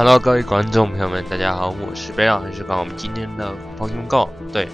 Hello，各位观众朋友们，大家好，我是贝尔，还是看我们今天的 Pokemon Go。对，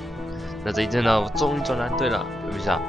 那这一阵呢，我终于转蓝队了，对不对啊？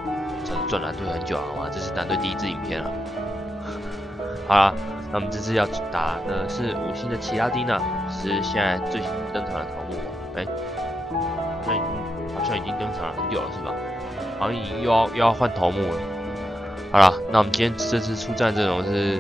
转转蓝队很久了，哇，这是蓝队第一支影片了。好了，那我们这次要打的是五星的奇拉蒂娜，是现在最新登场的头目。哎，好像已经好像已经登场了很久了，是吧？好像已经又要又要换头目了。好了，那我们今天这次出战阵容是。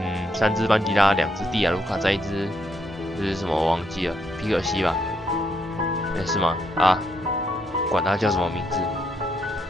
嗯，三只班吉拉，两只蒂亚卢卡，再一只这是什么？我忘记了，皮可西吧？哎，是吗？啊，管他叫什么名字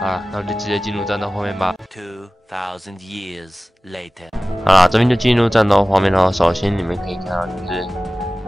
啊，那我们就直接进入战斗画面吧。Two thousand years later，好啦，这边就进入战斗画面了。首先你们可以看到，就是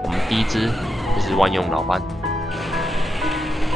我们第一只就是万用老班，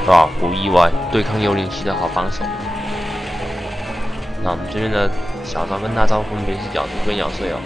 是吧？不意外，对抗幽灵系的好帮手。那我们这边的小招跟大招分别是咬毒跟咬碎哦。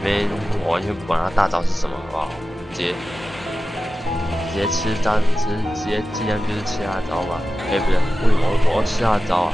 边我完全不管他大招是什么，好不好？直接直接吃招，直直接尽量就是吃大招吧。哎，不对，我我要吃大招啊！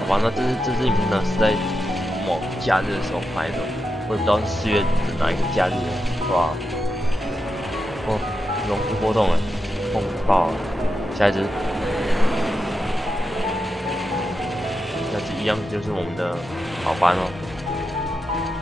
好吧，那这是这支影片呢是在某假日的时候拍的，我也不知道是四月的哪一个假日，是吧？哦，龙珠波动了，风暴，下一只，下只一样就是我们的好班哦。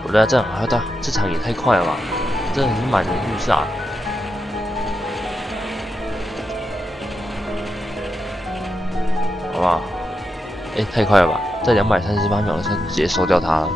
我在这，啊，这这场也太快了吧！真的是满人入杀，好不好？哎，太快了吧！在两百三十八秒的时候直接收掉他了。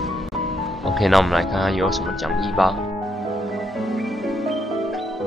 OK，那我们来看看有什么奖励吧。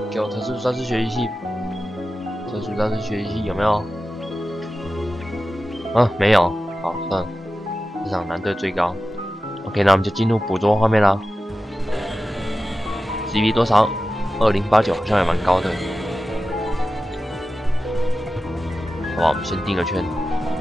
给我特殊战士学习器，特殊战士学习器有没有？啊，没有。好，算了，这场难度最高。OK，那我们就进入捕捉画面啦。CP 多少？二零八九，好像也蛮高的。好吧，我们先定个圈。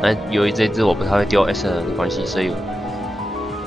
那由于这只我不太会丢 S 的关系，所以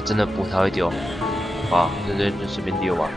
真的不太会丢。好，这这就随便丢吧。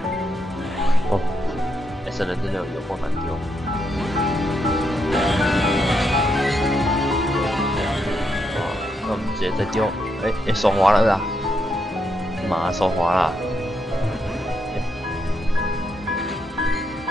哦，S 人真的有够难丢。好，那我们直接再丢。哎哎，手滑了是吧？马手滑了，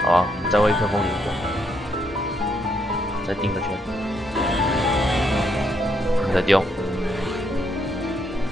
好，再喂一颗风铃果，再定个圈，再丢，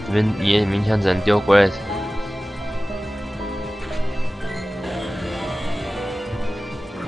这边也勉强只能丢过来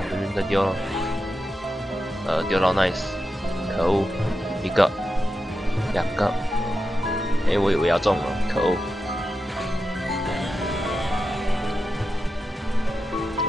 这边再丢了，呃，丢到 Nice，可恶，一个，两个，哎，我以为要中了，可恶。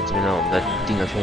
这边呢，我们再定个圈。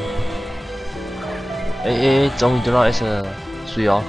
哎哎，终于丢到 S 了，注意哦！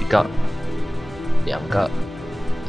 一个，两个，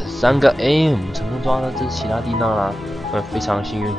三个，哎，我们成功抓到这其他蒂娜啦，呃，非常幸运。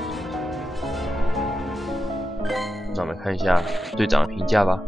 那我们看一下队长的评价吧。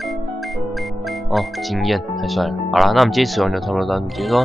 哦，惊艳，太帅了。好了，那我们这次完就差不多到这结束。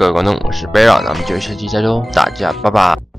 各位观众，我是贝拉，那我们就下期再见喽，大家拜拜。